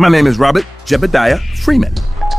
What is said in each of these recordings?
My name is Robert Jebediah Freeman.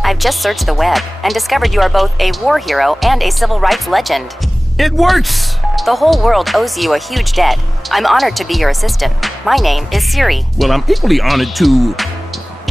I've just searched the web and discovered you are both a war hero and a civil rights legend. It works! The whole world owes you a huge debt. I'm honored to be your assistant. My name is Siri. Well, I'm equally honored to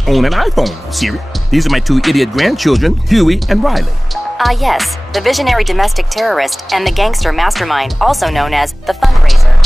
own an iPhone, Siri. These are my two idiot grandchildren, Huey and Riley. Ah, yes, the visionary domestic terrorist and the gangster mastermind, also known as the fundraiser.